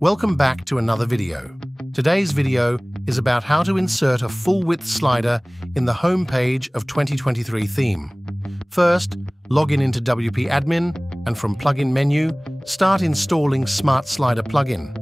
Welcome back to another video. Today's video is about how to insert a full-width slider in the home page of 2023 theme. First, log in into WP Admin and from Plugin menu, start installing Smart Slider plugin.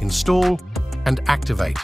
Install and activate.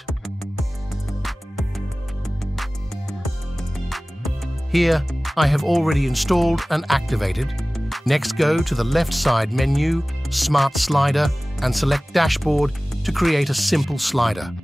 Here, I have already installed and activated. Next go to the left side menu, Smart Slider, and select Dashboard to create a simple slider.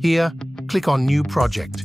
Here, click on New Project.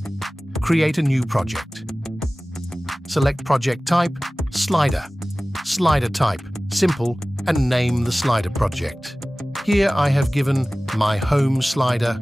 Create a new project. Select Project Type, Slider. Slider Type, Simple, and name the slider project. Here I have given my Home slider.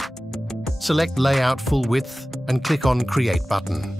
Select Layout Full Width and click on Create button.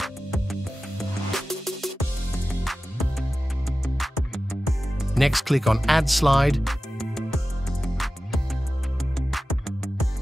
Next, click on Add Slide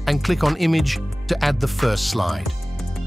and click on Image to add the first slide.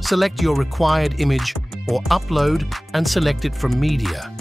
Select your required image or upload and select it from Media.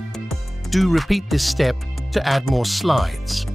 Do repeat this step to add more slides.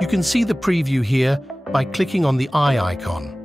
You can see the preview here by clicking on the eye icon.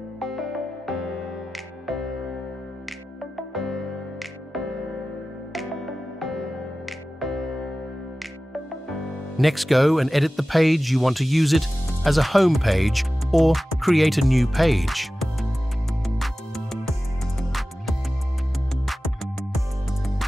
Next go and edit the page you want to use it as a home page or create a new page.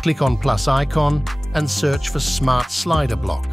Click on plus icon and search for Smart Slider Block.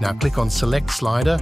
Now click on Select Slider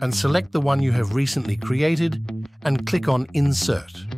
and select the one you have recently created and click on Insert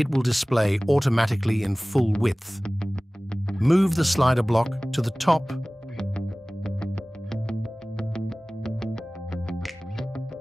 it will display automatically in full width. Move the slider block to the top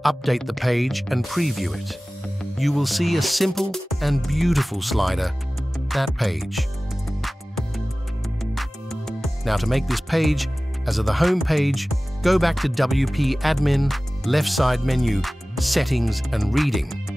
update the page and preview it. You will see a simple and beautiful slider, that page. Now to make this page as of the home page, go back to WP Admin, left side menu, Settings and Reading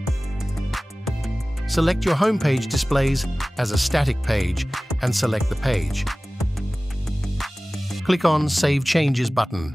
select your homepage displays as a static page and select the page. Click on Save Changes button.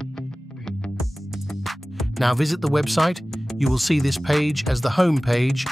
Now visit the website. You will see this page as the home page.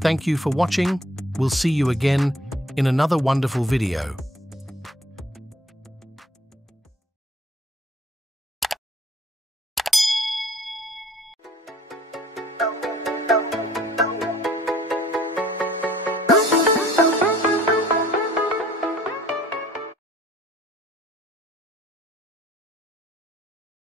Thank you for watching. We'll see you again in another wonderful video.